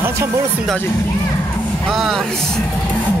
한참 멀었습니다 아직 아 씨.